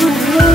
you.